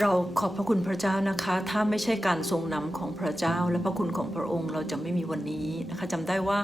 เราขอบพระคุณพระเจ้านะคะ ถ้าไม่ใช่การทรงนำของพระเจ้า และพระคุณของพระองค์เราจะไม่มีวันนี้นะคะจำได้ว่า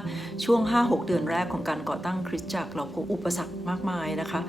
ช่วง 5-6 เดือนแรกของการก่อตั้งคริสตจักรเราพบอุปสรรคมากมายนะคะ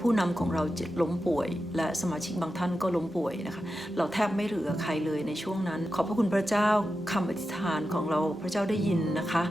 ผู้นำของเราจิตล้มป่วย และสมาชิกบางท่านก็ล้มป่วยนะคะ เราแทบไม่เหลือใครเลยในช่วงนั้น ขอบพระคุณพระเจ้าคำอธิษฐานของเราพระเจ้าได้ยินนะคะ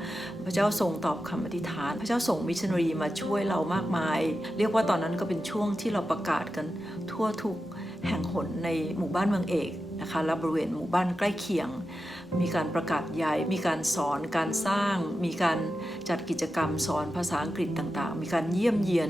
พระเจ้าทรงตอบคำอธิษฐาน พระเจ้าส่งมิชชันนารีมาช่วยเรามากมาย เรียกว่าตอนนั้นก็เป็นช่วงที่เราประกาศกันทั่วทุก แห่งหนในหมู่บ้านเมืองเอกนะคะและบริเวณหมู่บ้านใกล้เคียง มีการประกาศใหญ่มีการสอนการสร้าง มีการจัดกิจกรรมสอนภาษาอังกฤษต่างๆ มีการเยี่ยมเยียน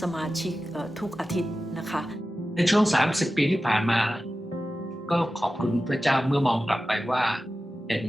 สมาชิกเอ่อทุกอาทิตย์นะคะ ในช่วง 30 ปีที่ผ่านมา ก็ขอบคุณพระเจ้าเมื่อมองกลับไปว่า เห็น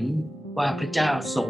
ว่าพระเจ้าทรง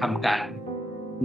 ทำการ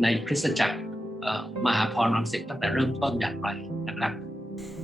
ในคริสตจักรเอ่อมหาพรรังสิตตั้งแต่เริ่มต้นอย่างไรนะครับ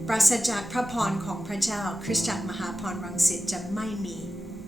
ปราศจากพระพรของพระเจ้าคริสตจักรมหาพรรังสิตจะไม่มี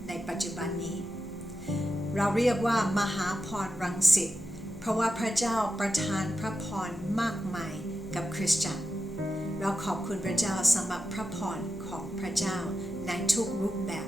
ในปัจจุบันนี้ เราเรียกว่ามหาพรรังสิตเพราะว่าพระเจ้าประทานพระพรมากมายกับคริสตจักร เราขอบคุณพระเจ้าสำหรับพระพรของพระเจ้าในทุกรูปแบบ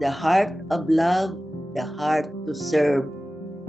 the heart of love, the heart to serve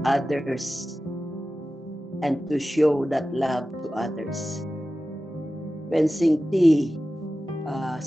others, and to show that love to others. เป็นสิ่งที่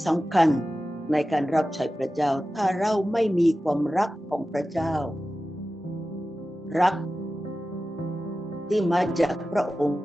สำคัญในการรับใช้พระเจ้า ถ้าเราไม่มีความรักของพระเจ้า รักที่มาจากพระองค์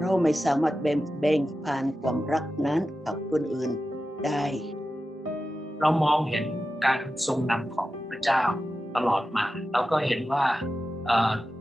เราไม่สามารถแบ่งแบ่งผ่านความรักนั้นกับคนอื่นได้ เรามองเห็นการทรงนำของพระเจ้าตลอดมาเราก็เห็นว่า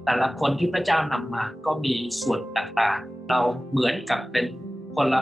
แต่ละคนที่พระเจ้านำมาก็มีส่วนต่างๆ เราเหมือนกับเป็น คนละ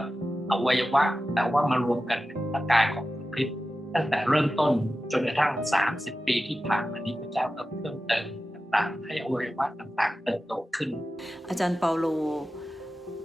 อวัยวะ แต่ว่ามารวมกันเป็นร่างกายของพระคริสต์ตั้งแต่เริ่มต้นจนกระทั่ง 30 ปีที่ผ่านมานี้พระเจ้าก็เพิ่มเติมต่างๆ ให้อวัยวะต่างๆ เติบโตขึ้น อาจารย์เปาโล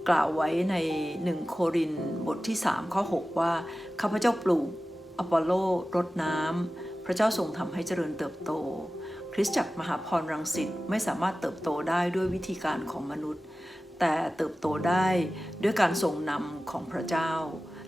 กล่าวไว้ในหนึ่งโครินบทที่ 3 ข้อ 6 ว่าข้าพเจ้าปลูกอปอลโลรดน้ำ พระเจ้าทรงทำให้เจริญเติบโต คริสตจักรมหาพรรังสิตไม่สามารถเติบโตได้ด้วยวิธีการของมนุษย์ แต่เติบโตได้ด้วยการทรงนำของพระเจ้า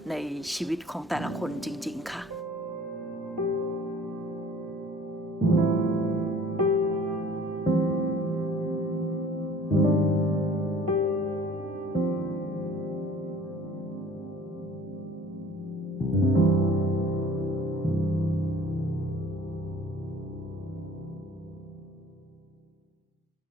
ในชีวิตของแต่ละคนจริง ๆ ค่ะ